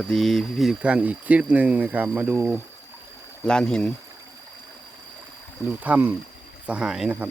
วัสดีพี่ๆทุกท่านอีกคลิปหนึ่งนะครับ มาดูลานหิน ดูถ้ำสหายนะครับ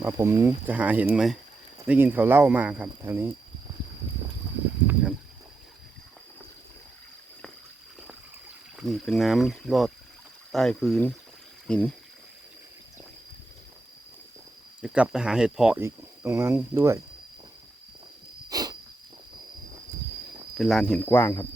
ว่าผมจะหาเห็นไหม ได้ยินเขาเล่ามาครับแถวนี้ครับนี่เป็นน้ำลอดใต้พื้นหิน จะกลับไปหาเห็ดเพาะอีกตรงนั้นด้วย เป็นลานหินกว้างครับ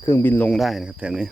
เครื่องบินลงได้นะครับแถวนี้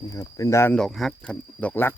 นี่ครับเป็นดานดอกฮักครับ ดอกลัก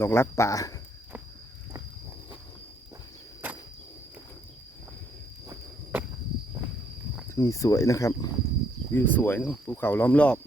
ดอกลักป่ามีสวยนะครับ วิวสวยเนอะภูเขาล้อมรอบ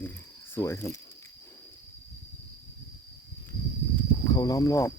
นี่ สวยครับ เขาล้อมรอบ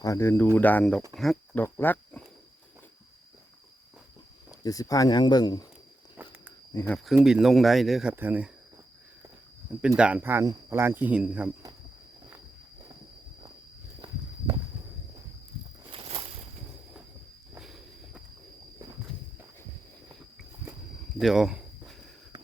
พาเดินดูด่านดอกฮัก ดอกลักเจ็ดสิบห้ายางเบิงนี่ครับ เครื่องบินลงได้เลยครับแถวนี้มันเป็นด่านผ่านพลานขี้หินครับ เดี๋ยว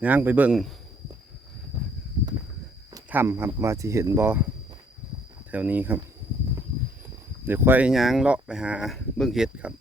ย่างไปเบิ่งถ้ำครับว่าจะเห็นบอแถวนี้ครับ เดี๋ยวค่อยย่างเลาะไปหาเบิ่งเห็ดครับ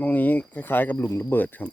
มองนี้คล้ายๆกับหลุมระเบิดครับ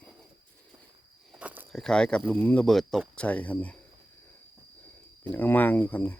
คล้ายๆกับหลุมระเบิดตกใส่ครับเนี่ย เป็นอ่างมางอยู่ครับเนี่ย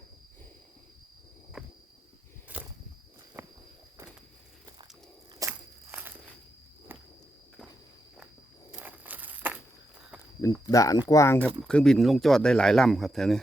เป็นด่านกว้างครับ เครื่องบินลงจอดได้หลายลำครับแถวนี้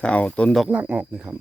ถ้าเอาต้นดอกลักออกนี่ครับ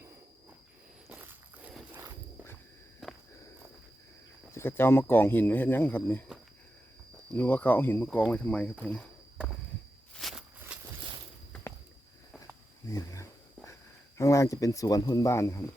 ที่เขาเจ้ามากองหินไว้เห็นยังครับเนี่ยรู้ว่าเขาเอาหินมากองไว้ทำไมครับท่านนี่นะครับ ข้างล่างจะเป็นสวนพื้นบ้านนะครับ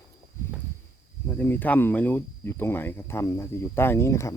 น่าจะมีถ้ำไม่รู้อยู่ตรงไหนครับถ้ำน่าจะอยู่ใต้นี้นะครับ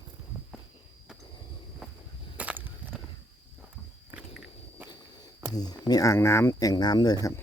นี่มีอ่างน้ำแอ่งน้ำด้วยครับ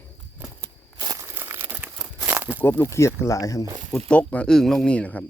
มีกกบลูกเขียดกันหลายครับปุตกนะอึ้งลงนี่แหละครับ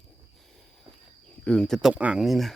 อึ่งจะตกอ่างนี่นะ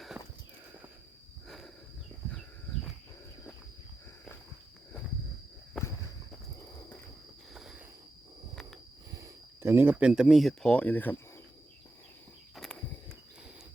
แต่นี้ก็เป็นตะมีเห็ดเพาะอยู่เลยครับ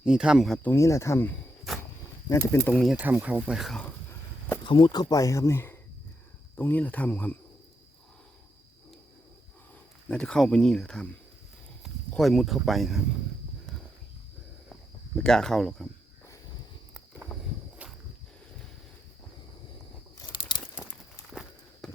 นี่ถ้ำครับ ตรงนี้แหละถ้ำน่าจะเป็นตรงนี้ถ้ำเขาไปเขาเขามุดเข้าไปครับนี่ ตรงนี้แหละถ้ำครับ น่าจะเข้าไปนี่แหละถ้ำค่อยมุดเข้าไปครับ ไม่กล้าเข้าหรอกครับ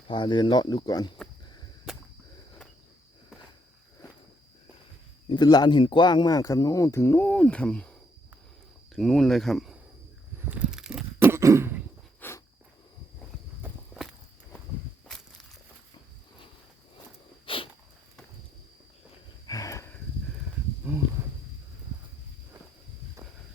พาเดินเลาะดูก่อน นี่เป็นลานหินกว้างมากครับโน้นถึงโน้นครับ ถึงนู่นเลยครับ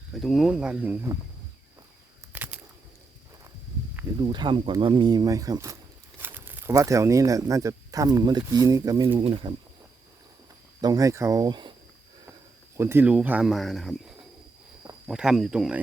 ไปตรงนู้นลานหินครับ เดี๋ยวดูถ้ำก่อนว่ามีไหมครับเพราะว่าแถวนี้แหละน่าจะถ้ำเมื่อกี้นี้ก็ไม่รู้นะครับ ต้องให้เขาคนที่รู้พามานะครับ ว่าถ้ำอยู่ตรงไหน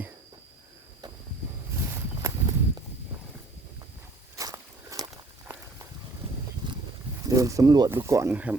เดินสำรวจดูก่อนนะครับ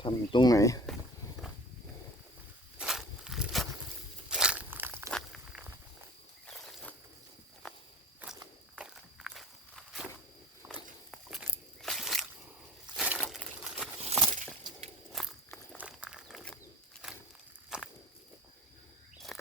ทำอยู่ตรงไหน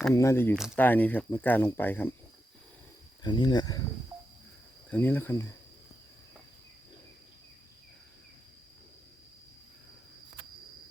ถ้ำน่าจะอยู่ทางใต้นี้ครับไม่กล้าลงไปครับแถวนี้แหละแถวนี้แล้วครับ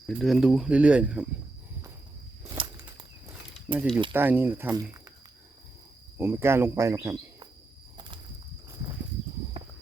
เดี๋ยวเดินดูเรื่อยๆนะครับ น่าจะอยู่ใต้นี้นะทำผมไม่กล้าลงไปหรอกครับ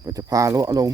ก็จะพาเลาะลง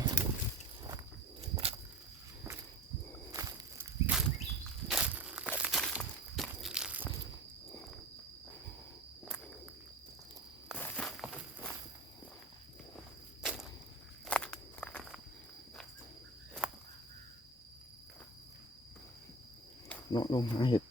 เลาะลงหาเห็ด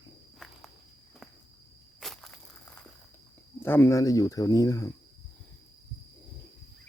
ถ้ำน่าจะอยู่แถวนี้นะครับ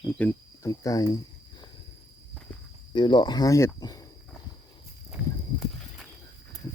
มันเป็นทางใต้นี้เดี๋ยวเลาะหาเห็ด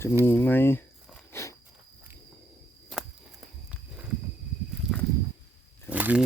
จะมีไหมแถวนี้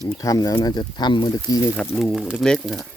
ดูถ้ำแล้วน่าจะถ้ำเมื่อตะกี้นี่ครับรูเล็กๆนะครับ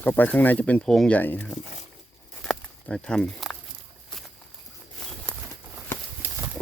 เข้าไปข้างในจะเป็นโพรงใหญ่นะครับ ไปทำ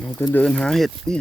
เราจะเดินหาเห็ดนี่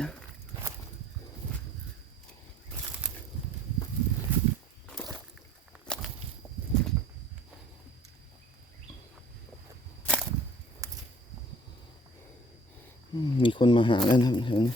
มีคนมาหาแล้วครับแถวนี้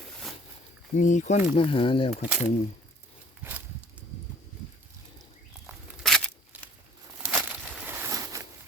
มีคนมาหาแล้วครับแถวนี้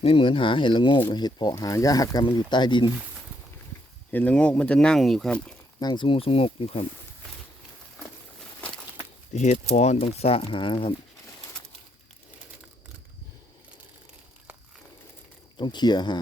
ไม่เหมือนหาเห็ดละโงกเห็ดเพาะหายากครับมันอยู่ใต้ดิน เห็ดละโงกมันจะนั่งอยู่ครับ นั่งสงบสงบอยู่ครับเห็ดเพาะต้องสะหาครับ ต้องเขี่ยหา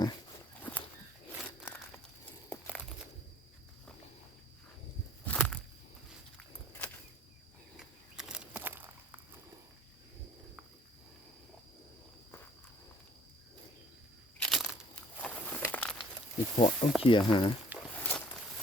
าะต้องเขี่ยหา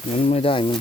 งั้นไม่ได้มัน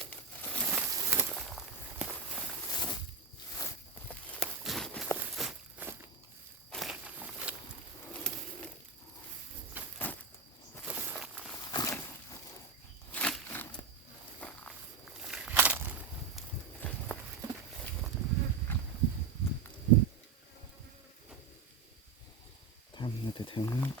ทำมาแต่แถวนี้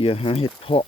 เขี่ยหาเห็ดเพาะ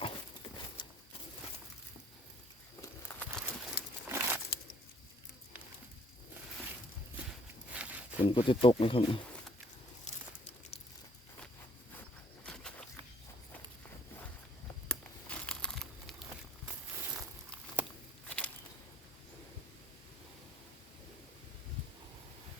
ฝนก็จะตกนะครับ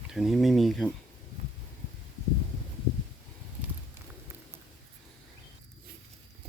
แถวนี้ไม่มีครับ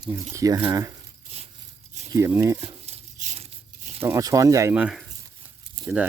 นี่เขี่ยหา เขียมนี้ ต้องเอาช้อนใหญ่มา จะได้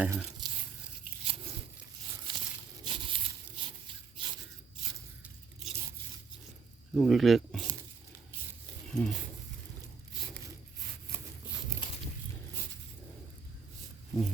ลูกเล็กๆ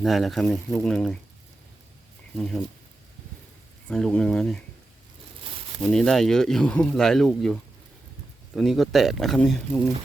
ได้แล้วครับนี่ ลูกหนึ่งเลยนี่ครับลูกหนึ่งแล้วนี่ วันนี้ได้เยอะอยู่ หลายลูกอยู่ ตัวนี้ก็แตกนะครับนี่ลูกนี้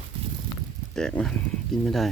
แตกนะกินไม่ได้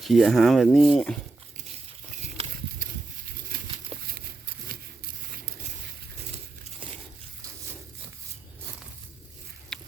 เขี่ยหาแบบนี้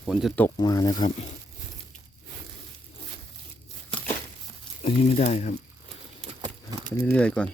ฝนจะตกมานะครับ อันนี้ไม่ได้ครับไปเรื่อยๆก่อน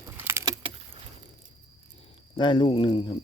ได้ลูกหนึ่งครับ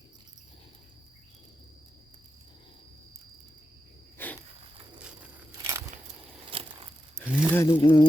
อันนี้ได้ลูกหนึ่ง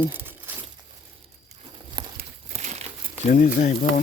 เดี๋ยวนี้ใส่บ้าง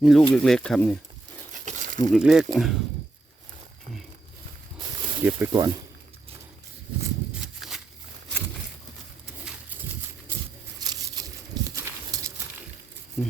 นี่ลูกเล็กๆครับเนี่ยลูกเล็กๆ เก็บไปก่อน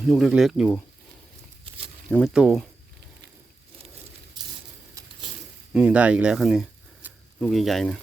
ลูกเล็กๆอยู่ ยังไม่โต นี่ได้อีกแล้วครับนี่ลูกใหญ่ๆนะ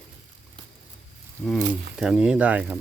อืมแถวนี้ได้ครับ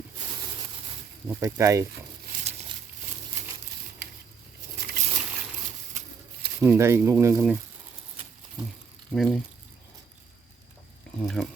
เราไปไกลนี่ได้อีกลูกหนึงครับนี่ไม่นี่ นะครับ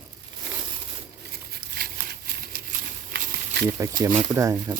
เขี่ยไปเขี่ยมาก็ได้ครับ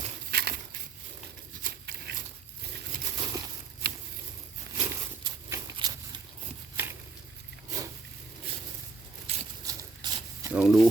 ลองดู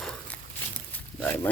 ได้ไหม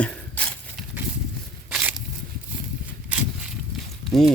นี่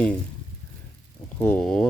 โอ้โห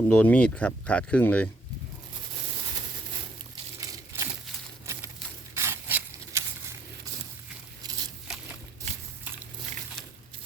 โดนมีดครับ ขาดครึ่งเลย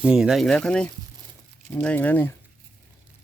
นี่ได้อีกแล้วครับนี่ได้อีกแล้วนี่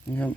นี่ครับ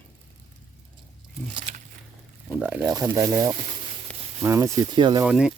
ได้แล้วครับได้แล้ว มาไม่เสียเที่ยวแล้ววันนี้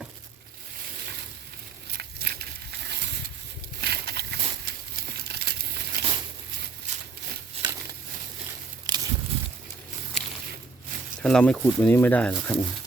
ถ้าเราไม่ขุดวันนี้ไม่ได้หรอกครับ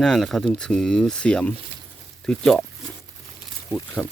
น่าแหละเขาถึงถือเสียม ถือจอบขุดครับ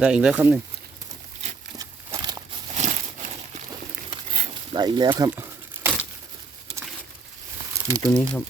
ได้อีกแล้วครับนี่ ได้อีกแล้วครับตัวนี้ครับ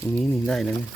ตรงนี้นี่ได้แล้วนี่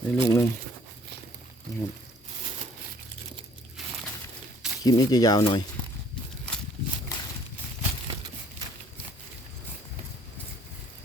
ได้ลูกหนึ่งนะครับ ลิปนี้จะยาวหน่อย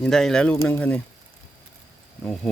นี่ได้แล้วรูปหนึงครับนี่โอ้โห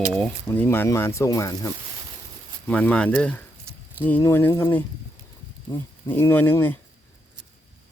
วันนี้หมานหมานโซ่หมานครับ หมานหมานเด้อ นี่หน่วยหนึงครับนี่ นี่นี่อีกหน่วยหนึงนี่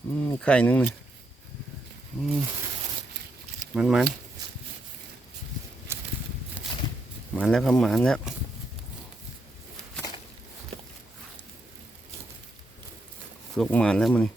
อืมมีไข่หนึงนี่มหมันหมันหมานแล้วครับหมานแล้ว สุกหมานแล้วมันนี่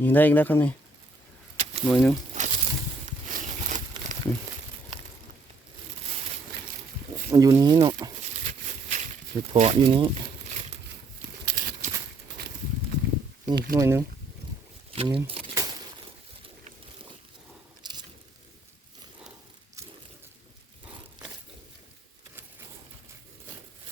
นี่ได้อีกแล้วครับนี่หน่วยนึงมันอยู่นี้เนาะเห็ดเพาะอยู่นี้นี่หน่วยนึงนี่นึง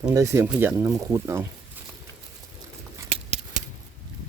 ต้องได้เสียมขยันน้ำคุดเอา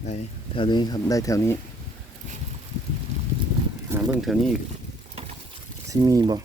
ได้แถวนี้ครับได้แถวนี้ หาเบิ่งแถวนี้อีกซิมีบ่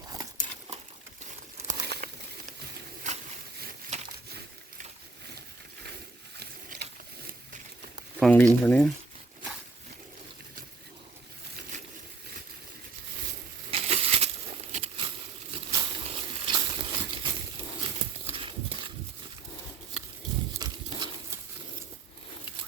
ฟังดินแถวนี้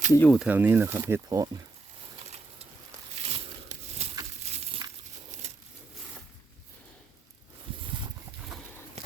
ที่อยู่แถวนี้แหละครับเห็ดเพาะ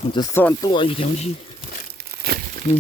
มันจะซ่อนตัวอยู่แถวนี้นี่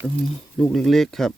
ตรงนี้ลูกเล็กๆครับ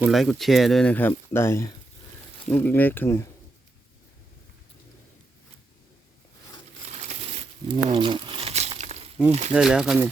กดไลค์กดแชร์ด้วยนะครับ ได้ลูกเล็กๆครับนี่งอแล้วนี่ได้แล้วครับนี่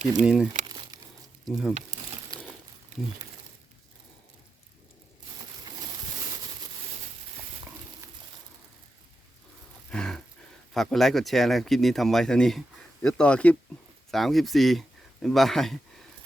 คลิปนี้นี่นี่ครับนี่ฝากกดไลค์กดแชร์นะครับคลิปนี้ทำไว้เท่านี้ เดี๋ยวต่อคลิปสามคลิปสี่บ๊ายบาย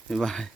บ๊ายบาย